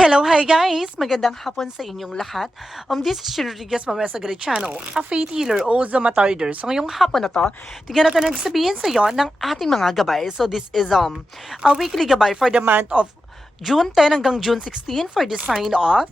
Hello, hi guys! Magandang hapon sa inyong lahat. Um, this is Shiro Rodriguez mamaya sa Great Channel, a faith healer o Zamatar reader. So ngayong hapon na to, tignan natin ang sabihin sa iyo ng ating mga gabay. So this is um a weekly gabay for the month of June 10 hanggang June 16 for the sign of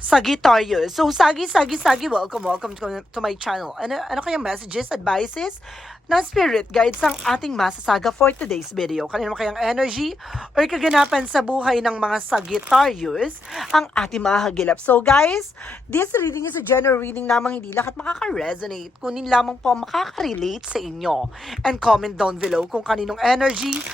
Sagittarius. So, Sagi, Sagi, Sagi, welcome, welcome to, to my channel. Ano, ano kayang messages, advices, na spirit guides ang ating masasaga for today's video? Kanino kayang energy or kaganapan sa buhay ng mga Sagittarius ang ating mga hagilap? So, guys, this reading is a general reading lamang hindi lahat makaka-resonate, kunin lamang po makaka-relate sa inyo. And comment down below kung kaninong energy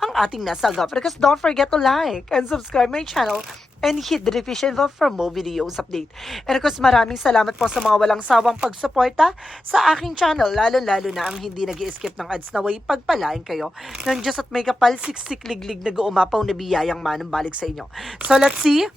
ang ating nasagap. Because don't forget to like and subscribe my channel and hit the notification bell for more videos update. And of course, maraming salamat po sa mga walang sawang pagsuporta sa aking channel, lalo-lalo na ang hindi nag skip ng ads na way pagpalain kayo ng Diyos at may kapal siksik liglig nag-uumapaw na biyayang manong balik sa inyo. So let's see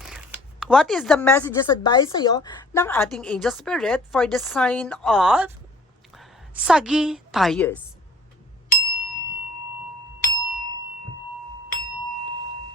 what is the messages advice sa'yo ng ating angel spirit for the sign of Sagittarius.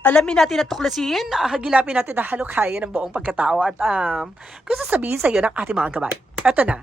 Alamin natin at tuklasin, ah, hagilapin natin na halukhayan ng buong pagkatao at um, kung sasabihin sa iyo ng ating mga gabay. Ito na.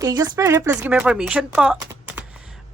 Angel Spirit, please give me information po.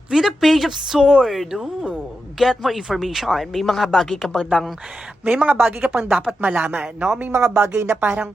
With the page of sword, ooh, get more information. May mga bagay ka pang may mga bagay ka pang dapat malaman, no? May mga bagay na parang,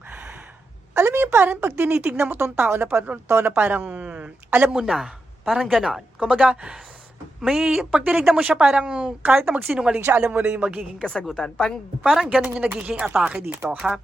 alam mo yung parang pag tinitignan mo tong tao na parang, to na parang, alam mo na, parang ganon. Kumbaga, may pag tinignan mo siya parang kahit na magsinungaling siya, alam mo na yung magiging kasagutan. Pang, parang ganun yung nagiging atake dito, ha?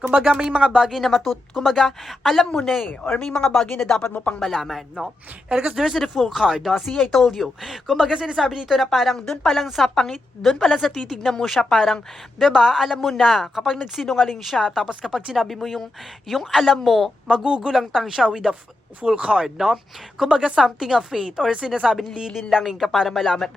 Kumbaga may mga bagay na matut... Kumbaga, alam mo na eh. Or may mga bagay na dapat mo pang malaman, no? And because there's the full card, no? See, I told you. Kumbaga sinasabi dito na parang dun pa lang sa pangit... Dun pa lang sa titignan mo siya parang, ba alam mo na. Kapag nagsinungaling siya, tapos kapag sinabi mo yung, yung alam mo, magugulang tang siya with f- full card, no? Kumbaga something of fate or sinasabing lilinlangin ka para malaman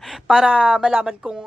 para malaman kung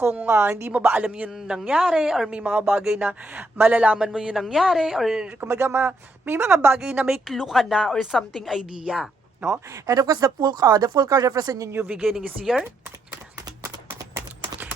kung ah, hindi mo ba alam yung nangyari or may mga bagay na malalaman mo yung nangyari or kumbaga ma, may mga bagay na may clue ka na or something idea, no? And of course the full uh, the full card represents yung new beginning is here.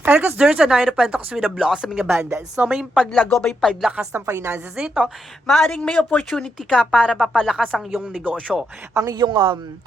And because there's a Nine of Pentacles with a blossoming abundance. So, may paglago, may paglakas ng finances dito. Maaring may opportunity ka para mapalakas ang iyong negosyo. Ang iyong um,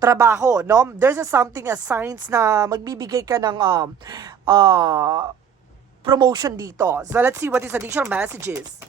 trabaho, no? There's a something, a signs na magbibigay ka ng um, uh, promotion dito. So, let's see what is additional messages.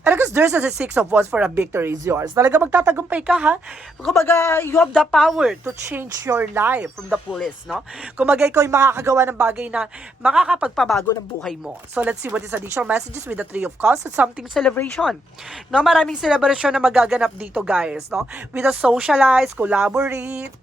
And because there's a six of wands for a victory is yours. Talaga magtatagumpay ka ha. Kumbaga, you have the power to change your life from the fullest, no? Kumbaga, ikaw ay makakagawa ng bagay na makakapagpabago ng buhay mo. So, let's see what is additional messages with the three of cups at something celebration. No, maraming celebration na magaganap dito, guys, no? With a socialize, collaborate,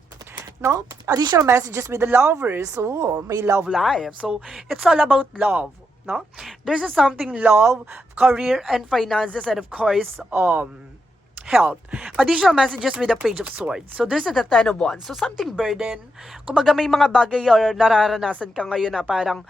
no? Additional messages with the lovers. Oh, may love life. So, it's all about love, no? There's a something love, career, and finances, and of course, um, health. Additional messages with the page of swords. So, there's a the ten of wands. So, something burden. Kumbaga, may mga bagay or nararanasan ka ngayon na parang,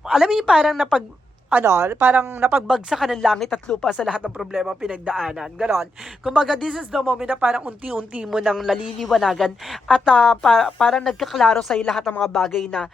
alam mo yung parang napag, ano, parang napagbagsa ka ng langit at lupa sa lahat ng problema pinagdaanan. Ganon. Kumbaga, this is the moment na parang unti-unti mo nang naliliwanagan at ah, pa- parang nagkaklaro sa'yo lahat ng mga bagay na,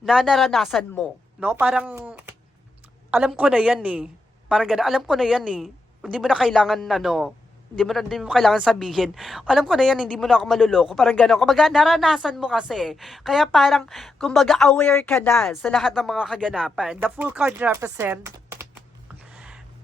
na naranasan mo. No? Parang, alam ko na yan eh. Parang gano'n, alam ko na yan eh. Hindi mo na kailangan, ano, hindi mo na, hindi mo kailangan sabihin. Alam ko na yan, hindi mo na ako maluloko. Parang gano'n. Kumbaga, naranasan mo kasi. Kaya parang, kumbaga, aware ka na sa lahat ng mga kaganapan. The full card represent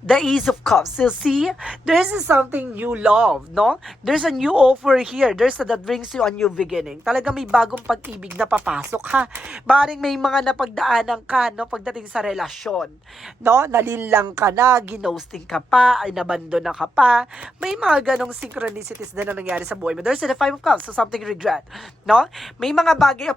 the Ace of Cups. So see, there's something you love, no? There's a new offer here. There's a, that brings you a new beginning. Talaga may bagong pag-ibig na papasok, ha? Baring may mga napagdaanan ka, no? Pagdating sa relasyon, no? Nalinlang ka na, ginosting ka pa, ay nabandon na ka pa. May mga ganong synchronicities na, na nangyari sa buhay mo. There's the Five of Cups, so something regret, no? May mga bagay ang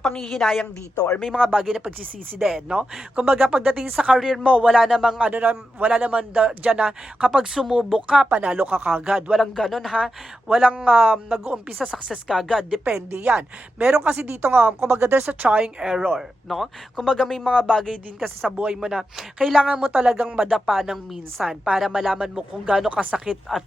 panghihinayang dito or may mga bagay na pagsisisi din, no? Kumbaga pagdating sa career mo, wala namang ano na, wala naman da, dyan na kapag sumubok ka, panalo ka kagad. Walang ganun ha. Walang um, nag-uumpisa success kagad. Depende yan. Meron kasi dito nga, kumbaga there's a trying error, no? Kumbaga may mga bagay din kasi sa buhay mo na kailangan mo talagang madapa ng minsan para malaman mo kung gaano kasakit at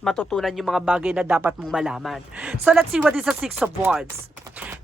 matutunan yung mga bagay na dapat mong malaman. So let's see what is the Six of Wands.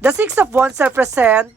The Six of Wands represent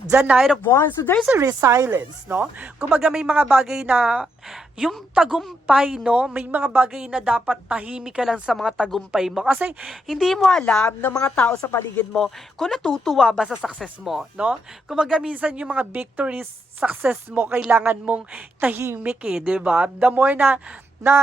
the Knight of Wands. So there's a resilience, no? Kumaga may mga bagay na yung tagumpay, no? May mga bagay na dapat tahimik ka lang sa mga tagumpay mo. Kasi hindi mo alam ng mga tao sa paligid mo kung natutuwa ba sa success mo, no? Kumaga minsan yung mga victories, success mo, kailangan mong tahimik eh, di ba? The more na na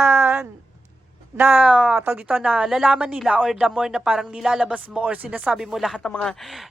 na tawag dito na lalaman nila or the more na parang nilalabas mo or sinasabi mo lahat ng mga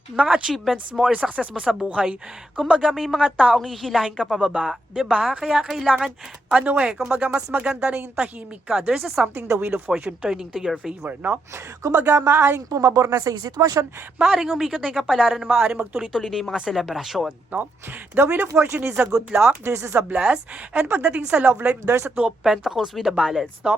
mga achievements mo or success mo sa buhay. Kumbaga may mga taong ihilahin ka pababa, 'di ba? Kaya kailangan ano eh, kumbaga mas maganda na yung tahimik ka. There's a something the wheel of fortune turning to your favor, no? Kumbaga maaring pumabor na sa yung sitwasyon, maaring umikot na yung kapalaran na maaring magtuloy-tuloy na yung mga selebrasyon, no? The wheel of fortune is a good luck, this is a bless, and pagdating sa love life, there's a two of pentacles with a balance, no?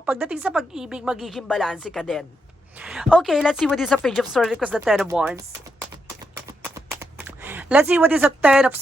Pagdating sa pag-ibig, magiging balanse ka din. Okay, let's see what is a page of swords because the ten of wands. Let's see what is a ten of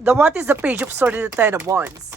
the what is the page of and the ten of wands.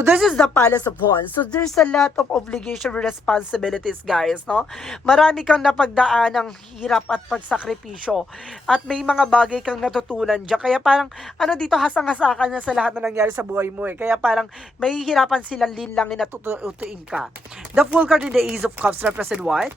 So this is the Palace of Wands. So there's a lot of obligation responsibilities, guys, no? Marami kang napagdaan ng hirap at pagsakripisyo. At may mga bagay kang natutunan dyan. Kaya parang, ano dito, hasang-hasakan na sa lahat na nangyari sa buhay mo eh. Kaya parang, may hihirapan silang linlangin na tutuin ka. The full card in the Ace of Cups represent what?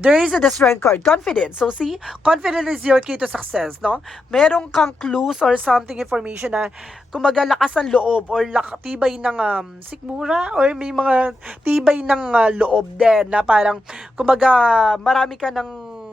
There is a strength card, confidence. So see, confidence is your key to success, no? Meron kang clues or something information na kumaga lakas ng loob or lak tibay ng um, sikmura or may mga tibay ng uh, loob din na parang kumaga marami ka ng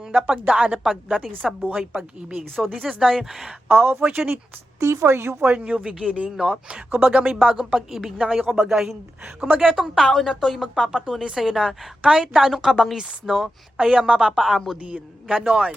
napagdaan na pagdating sa buhay pag-ibig. So this is the uh, opportunity for you for new beginning, no? Kumbaga may bagong pag-ibig na ngayon, kumbaga hindi, kumbaga itong tao na to yung magpapatunay sa na kahit na anong kabangis, no, ay uh, mapapaamo din. Ganon.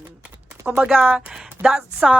Kumbaga da, sa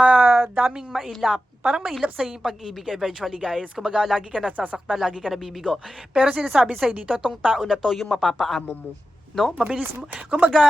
daming mailap parang mailap sa yung pag-ibig eventually guys. Kumbaga lagi ka nasasaktan, lagi ka nabibigo. Pero sinasabi sa dito, itong tao na to yung mapapaamo mo no? Mabilis mo. Kumbaga,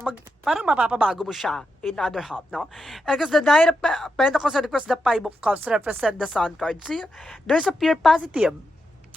mag, parang mapapabago mo siya in other half, no? Because the Nine of Pe- Pentacles and because the Five of Cups represent the Sun card. See, there's a pure positive.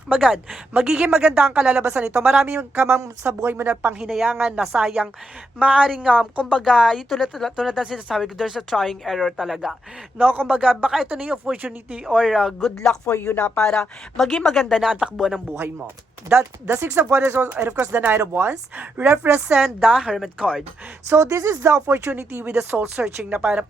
Magad, magiging maganda ang kalalabasan nito. Marami yung kamang sa buhay mo na panghinayangan, nasayang, maaring, um, kumbaga, yung tulad, tulad, tulad na sinasabi ko, there's a trying error talaga. No, kumbaga, baka ito na yung opportunity or uh, good luck for you na para maging maganda na ang takbo ng buhay mo. That, the Six of Wands and of course the Nine of Wands represent the Hermit card. So this is the opportunity with the soul searching na parang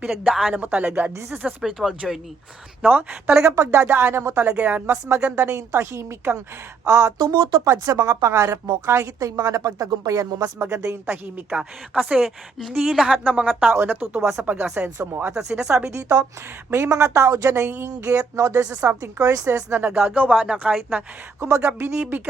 pinagdaanan mo talaga. This is the spiritual journey. No? Talagang pagdadaanan mo talaga yan. Mas maganda na yung tahimik kang uh, tumutupad sa mga pangarap mo. Kahit na yung mga napagtagumpayan mo, mas maganda yung tahimik ka. Kasi hindi lahat ng mga tao natutuwa sa pag-asenso mo. At ang sinasabi dito, may mga tao dyan na iinggit, no? There's something curses na nagagawa na kahit na, kumaga,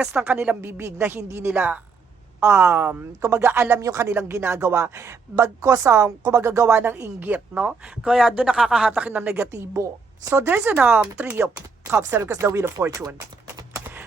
binibigkas ng kanilang bibig na hindi nila um, kumaga alam yung kanilang ginagawa bagkos um, kumaga gawa ng inggit, no? Kaya doon nakakahatak ng negatibo. So there's an um, three of cups because the wheel of fortune.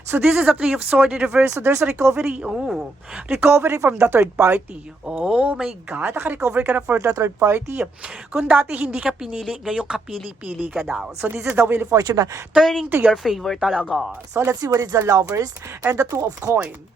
So this is a three of sword in. So there's a recovery. Oh, recovery from the third party. Oh my God, naka-recover ka na for the third party. Kung dati hindi ka pinili, ngayon kapili-pili ka daw. So this is the wheel of fortune na turning to your favor talaga. So let's see what is the lovers and the two of coin.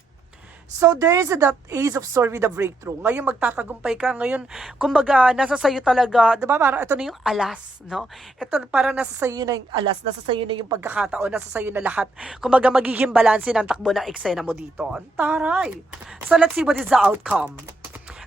So there is that ace of sword with a breakthrough. Ngayon magtatagumpay ka. Ngayon, kumbaga, nasa sayo talaga, 'di ba? Parang ito na yung alas, no? Ito parang nasa sayo na yung alas, nasa sayo na yung pagkakataon, nasa sayo na lahat. Kumbaga magiging balanse ng takbo ng eksena mo dito. Ang taray. So let's see what is the outcome.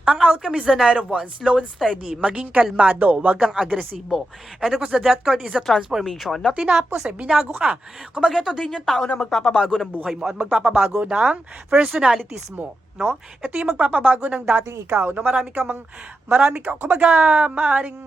Ang outcome is the Knight of Wands, slow and steady, maging kalmado, wag kang agresibo. And of course, the Death card is a transformation. Na tinapos eh, binago ka. Kumbaga ito din yung tao na magpapabago ng buhay mo at magpapabago ng personalities mo. No? Ito yung magpapabago ng dating ikaw. No? Marami ka mang, marami ka, kumbaga, maaring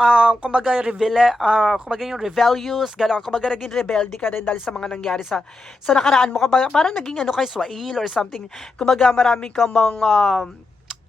um, kumbaga, revele, uh, kumbaga yung rebellious, gano'n, kumbaga naging rebelde ka din dahil sa mga nangyari sa, sa nakaraan mo, kumbaga, parang naging ano kay Swail or something, kumbaga marami ka mang, um,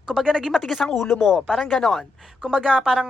kumbaga naging matigas ang ulo mo, parang gano'n. Kumbaga parang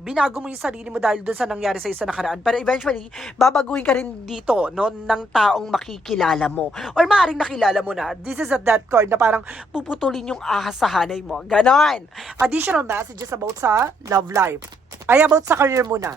binago mo yung sarili mo dahil doon sa nangyari sa isa nakaraan. Pero eventually, babaguhin ka rin dito, no, ng taong makikilala mo. Or maaaring nakilala mo na. This is a death card na parang puputulin yung ahas sa hanay mo. Ganon. Additional messages about sa love life. Ay, about sa career muna.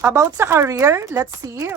About sa career, let's see.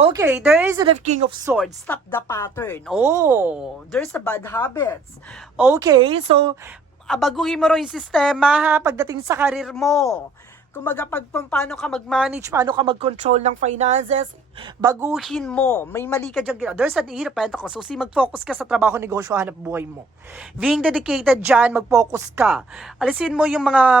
Okay, there is the King of Swords. Stop the pattern. Oh, there's the bad habits. Okay, so ah, baguhin mo rin yung sistema ha pagdating sa karir mo. Kumaga pag pa- paano ka mag-manage, paano ka mag-control ng finances, baguhin mo. May mali ka dyan. There's an eight of pentacles. So, si mag-focus ka sa trabaho, negosyo, hanap buhay mo. Being dedicated dyan, mag-focus ka. Alisin mo yung mga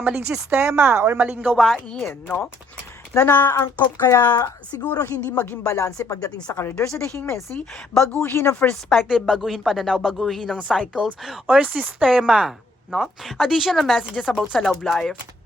maling sistema or maling gawain, no? Na naangkop kaya siguro hindi maging balanse pagdating sa career. There's a hangman, see? Baguhin ang perspective, baguhin pananaw, baguhin ang cycles or sistema, no? Additional messages about sa love life.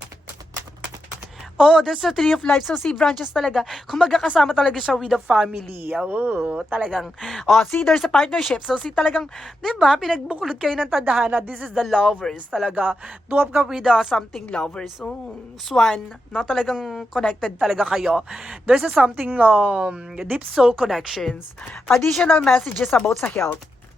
Oh, there's a tree of life. So, si branches talaga. Kung magkakasama talaga siya with the family. Oh, talagang. Oh, see, there's a partnership. So, si talagang, di ba, pinagbuklod kayo ng tadhana. This is the lovers. Talaga, duwap ka with uh, something lovers. Oh, swan. No, talagang connected talaga kayo. There's a something, um, deep soul connections. Additional messages about sa health.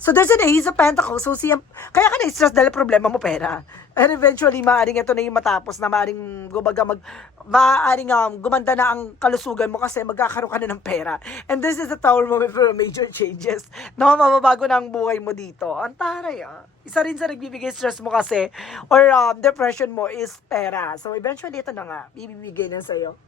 So there's an Ace of Pentacles. So siya, kaya ka na-stress dahil problema mo pera. And eventually, maaring ito na yung matapos na maaring gumaga mag, maaring um, gumanda na ang kalusugan mo kasi magkakaroon ka na ng pera. And this is the tower moment for major changes. No, mababago na ang buhay mo dito. Ang taray ah. Isa rin sa nagbibigay stress mo kasi or um, depression mo is pera. So eventually, ito na nga. Bibigay na sa'yo.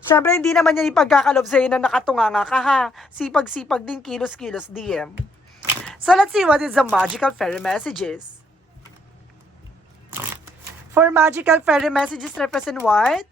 Siyempre, hindi naman yan ipagkakalob sa'yo na nakatunganga ka ha. Sipag-sipag din, kilos-kilos, DM. So let's see what is the magical fairy messages. For magical fairy messages represent what?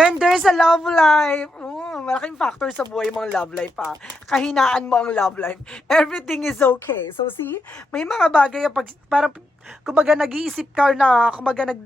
And there's a love life. Ooh, malaking factor sa buhay mo ang love life pa. Kahinaan mo ang love life. Everything is okay. So see, may mga bagay pag parang kumbaga nag-iisip ka na kumbaga nag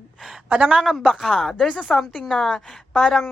ah, nangangamba ka. There's a something na parang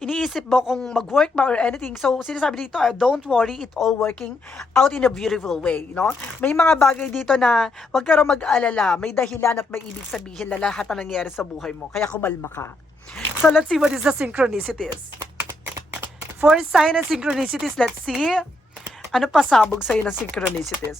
iniisip mo kung mag-work ba or anything. So, sinasabi dito, ah, don't worry, it all working out in a beautiful way, no? May mga bagay dito na wag ka mag-alala, may dahilan at may ibig sabihin na lahat na nangyari sa buhay mo. Kaya kumalma ka. So, let's see what is the synchronicities. For sign and synchronicities, let's see. Ano pa sabog sa'yo ng synchronicities?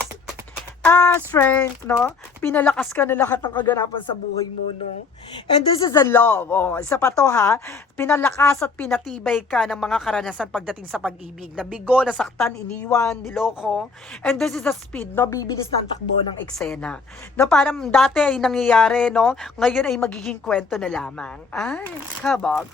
Ah, strength, no? Pinalakas ka na lahat ng kaganapan sa buhay mo, no? And this is the love. Oh, isa pa to, ha? Pinalakas at pinatibay ka ng mga karanasan pagdating sa pag-ibig. Nabigo, nasaktan, iniwan, niloko. And this is the speed, no? Bibilis na ang takbo ng eksena. No, parang dati ay nangyayari, no? Ngayon ay magiging kwento na lamang. Ay, kabog.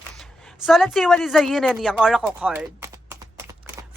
So, let's see what is the yin and yang oracle card.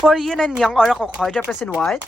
For yin and yang oracle card, represent what?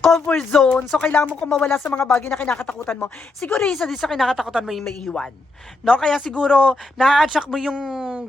Comfort zone. So, kailangan mo kung mawala sa mga bagay na kinakatakutan mo. Siguro isa din sa kinakatakutan mo yung maiiwan. No? Kaya siguro, na-attract mo yung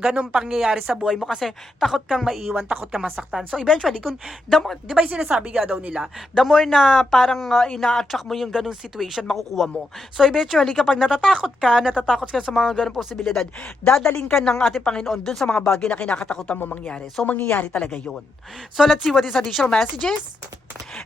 ganun pangyayari sa buhay mo kasi takot kang maiwan, takot kang masaktan. So, eventually, kung, the di ba yung sinasabi nga daw nila, the more na parang uh, ina-attract mo yung ganung situation, makukuha mo. So, eventually, kapag natatakot ka, natatakot ka sa mga ganung posibilidad, dadaling ka ng ating Panginoon dun sa mga bagay na kinakatakutan mo mangyari. So, mangyayari talaga yon So, let's see what is additional messages.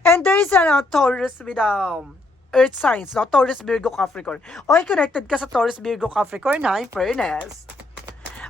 And there is a uh, Taurus with um, Earth signs, no? Taurus, Virgo, Capricorn. Okay, connected ka sa Taurus, Virgo, Capricorn, ha? In fairness.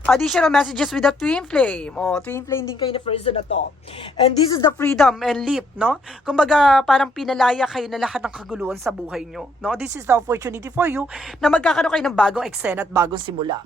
Additional messages with the twin flame. Oh, twin flame din kayo na first na to. And this is the freedom and leap, no? Kumbaga, parang pinalaya kayo na lahat ng kaguluhan sa buhay nyo, no? This is the opportunity for you na magkakaroon kayo ng bagong eksena at bagong simula.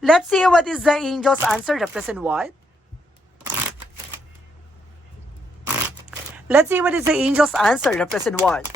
Let's see what is the angel's answer. Represent what? Let's see what is the angel's answer. Represent what?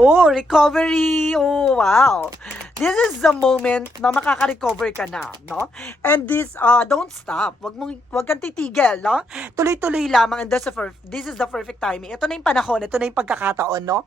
Oh, recovery. Oh, wow. This is the moment na makaka-recover ka na, no? And this, uh, don't stop. Wag mong, wag kang titigil, no? Tuloy-tuloy lamang and this is, this is the perfect timing. Ito na yung panahon, ito na yung pagkakataon, no?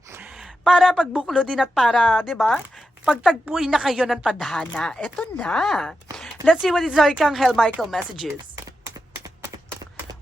Para pagbuklo din at para, di ba? Pagtagpuin na kayo ng tadhana. Ito na. Let's see what is Archangel Michael messages.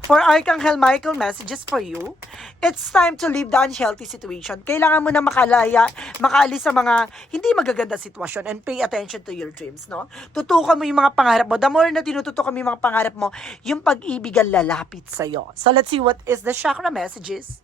For Archangel Michael messages for you, it's time to leave the unhealthy situation. Kailangan mo na makalaya, makaalis sa mga hindi magaganda sitwasyon and pay attention to your dreams, no? Tutukan mo yung mga pangarap mo. The more na tinututukan mo yung mga pangarap mo, yung pag-ibig ang lalapit sa'yo. So let's see what is the chakra messages.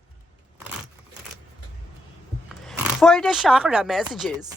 For the chakra messages,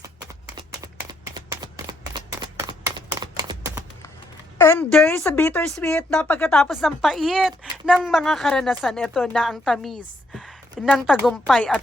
And there a bittersweet na pagkatapos ng pait ng mga karanasan, ito na ang tamis ng tagumpay at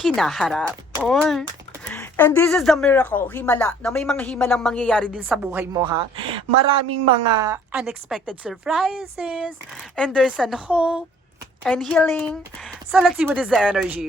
hinaharap. Oy. And this is the miracle, himala, na may mga himalang mangyayari din sa buhay mo, ha? Maraming mga unexpected surprises, and there's an hope, and healing. So, let's see what is the energy.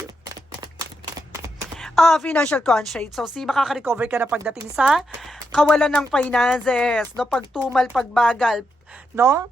Ah, financial constraint. So, si makaka-recover ka na pagdating sa kawalan ng finances, no? Pagtumal, pagbagal, no?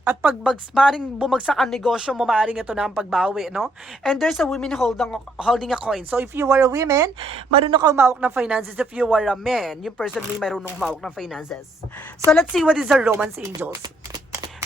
At pag bags, maring bumagsak ang negosyo mo, maaaring ito na ang pagbawi, no? And there's a woman holding, holding a coin. So, if you are a woman, marunong ka umawak ng finances. If you are a man, yung person may marunong umawak ng finances. So, let's see what is the romance angels.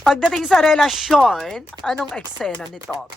Pagdating sa relasyon, anong eksena nito?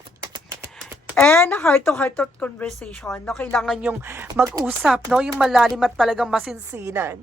And heart-to-heart conversation, no? Kailangan yung mag-usap, no? Yung malalim at talagang masinsinan.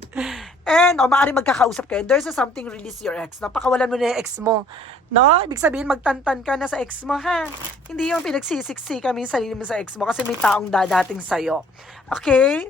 And, o, maaari magkakausap kayo. There's a something release your ex, no? Pakawalan mo na yung ex mo, no? Ibig sabihin, magtantan ka na sa ex mo, ha? Hindi yung pinagsisiksi kami yung sarili mo sa ex mo kasi may taong dadating sa'yo. Okay?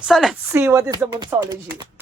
So, let's see what is the Monsology.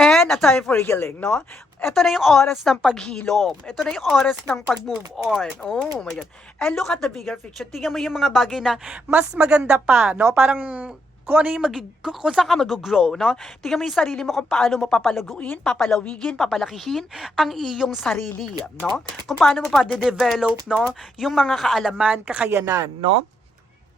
And a time for healing, no? Ito na yung oras ng paghilom. Ito na yung oras ng pag-move on. Oh my God. And look at the bigger picture. Tingnan mo yung mga bagay na mas maganda pa, no? Parang kung ano yung mag kung saan ka mag-grow, no? Tingnan mo yung sarili mo kung paano mo papalaguin, papalawigin, papalakihin ang iyong sarili, no? Kung paano mo pa de-develop, no? Yung mga kaalaman, kakayanan, no?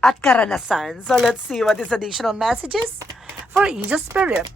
At karanasan. So let's see what is additional messages for Angel Spirit.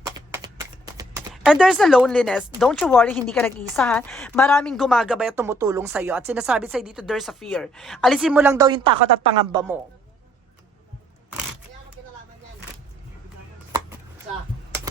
And there's a loneliness. Don't you worry, hindi ka nag-isa ha. Maraming gumagabay at tumutulong sa'yo. At sinasabi sa'yo dito, there's a fear. Alisin mo lang daw yung takot at pangamba mo.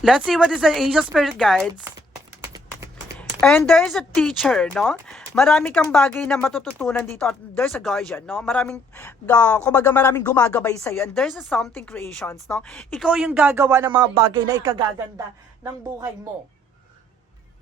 Let's see what is the angel spirit guides. And there's a teacher, no? Marami kang bagay na matututunan dito at there's a guardian, no? Maraming, uh, kumbaga maraming gumagabay sa'yo and there's a something creations, no? Ikaw yung gagawa ng mga bagay na ikagaganda ng buhay mo.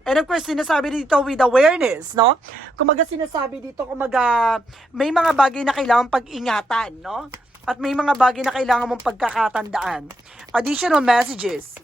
And of course, sinasabi dito with awareness, no? Kumaga sinasabi dito, kumaga may mga bagay na kailangan pag-ingatan, no? At may mga bagay na kailangan mong pagkakatandaan. Additional messages.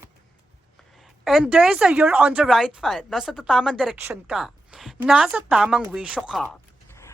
And there's a you're on the right path. Nasa tamang direction ka. Nasa tamang wisyo ka.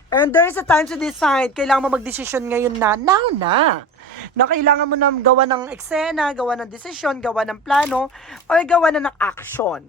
And there's a time to decide. Kailangan mo magdesisyon ngayon na, now na. Na kailangan mo na gawa ng eksena, gawa ng desisyon, gawa ng plano, or gawa na ng action.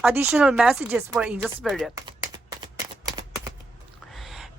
Additional messages for Angel Spirit.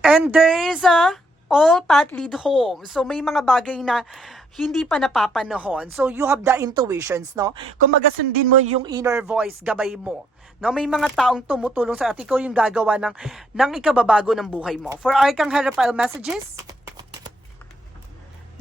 And there is a all path lead home. So may mga bagay na hindi pa napapanahon. So you have the intuitions, no? Kung magasundin mo yung inner voice, gabay mo. No, may mga taong tumutulong sa at ikaw yung gagawa ng ng ikababago ng buhay mo. For Archangel Raphael messages,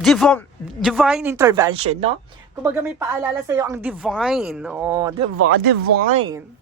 divine, divine intervention, no? Kumbaga may paalala sa iyo ang divine. Oh, diva, divine.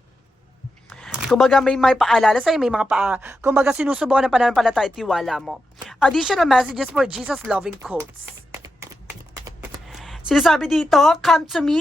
Kumbaga may may paalala sa'yo, may mga pa, kumbaga sinusubukan ng pananampalataya at tiwala mo. Additional messages for Jesus loving quotes. Sinasabi dito, come to me,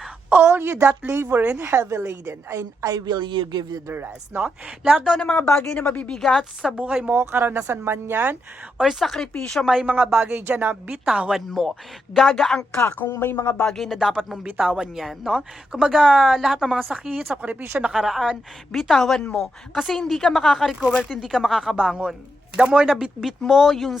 all you that labor and heavy laden, and I will you give you the rest, no? Lahat daw ng mga bagay na mabibigat sa buhay mo, karanasan man yan, or sakripisyo, may mga bagay dyan na bitawan mo. Gagaan ka kung may mga bagay na dapat mong bitawan yan, no? Kumbaga, lahat ng mga sakit, sakripisyo, nakaraan, bitawan mo. Kasi hindi ka makaka-recover hindi ka makakabangon. The more na bit-bit mo yung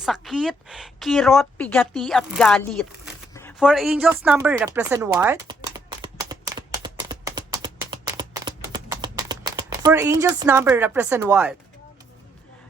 sakit, kirot, pigati, at galit. For angels number represent what? For angels number represent what?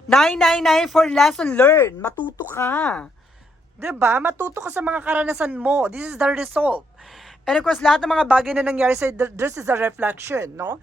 999 for lesson learned. Matuto ka. 'Di ba? Matuto ka sa mga karanasan mo. This is the result. And of course, lahat ng mga bagay na nangyari sa this is a reflection, no?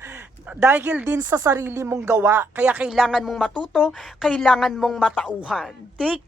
Dahil din sa sarili mong gawa, kaya kailangan mong matuto, kailangan mong matauhan. Take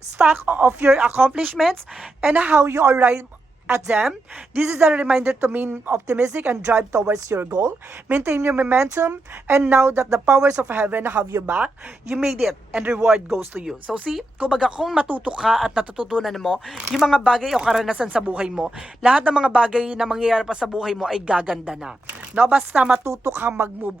stock of your accomplishments and how you arrive at them. This is a reminder to remain optimistic and drive towards your goal. Maintain your momentum and now that the powers of heaven have you back, you made it and reward goes to you. So see, kumbaga kung matuto ka at natututunan mo yung mga bagay o karanasan sa buhay mo, lahat ng mga bagay na mangyayari pa sa buhay mo ay gaganda na. No, basta matuto kang mag-move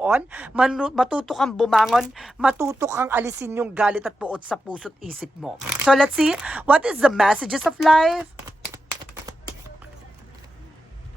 on, matuto kang bumangon, matuto kang alisin yung galit at puot sa puso't isip mo. So let's see, what is the messages of life?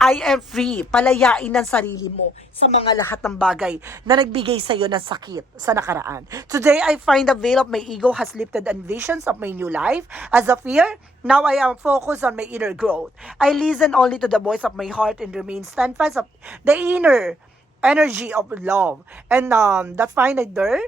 I am free. Palayain ng sarili mo sa mga lahat ng bagay na nagbigay sa iyo ng sakit sa nakaraan. Today, I find the veil of my ego has lifted and visions of my new life. As a fear, now I am focused on my inner growth. I listen only to the voice of my heart and remain steadfast of the inner energy of love. And um, that find there,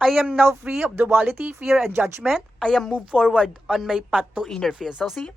I am now free of duality, fear, and judgment. I am moved forward on my path to inner peace. So see,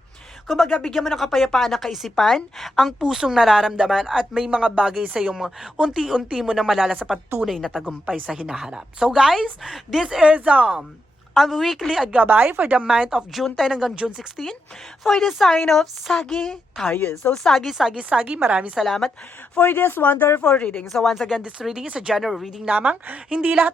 kumbaga bigyan mo ng kapayapaan ng kaisipan, ang pusong nararamdaman, at may mga bagay sa iyong unti-unti mo na malala sa patunay na tagumpay sa hinaharap. So guys, this is um, a weekly gabay for the month of June 10 hanggang June 16 for the sign of Sagittarius. So, Sagi, Sagi, Sagi, maraming salamat for this wonderful reading. So, once again, this reading is a general reading lamang. Hindi lahat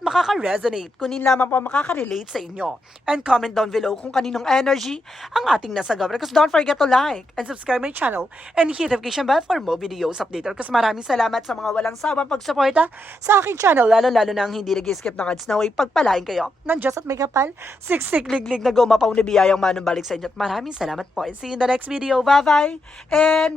makaka-resonate, kunin lamang po makaka-relate sa inyo. And comment down below kung kaninong energy ang ating nasa gabay. Because don't forget to like and subscribe my channel and hit notification bell for more videos updated. Kasi maraming salamat sa mga walang sawang pagsuporta sa aking channel, lalo-lalo na ang hindi nag-skip ng ads na way pagpalain kayo ng Diyos at may kapal. Siksik liglig na gumapaw na biyayang manumbalik sa inyo. At maraming salamat po. And see you in the next video. Bye-bye and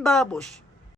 babush!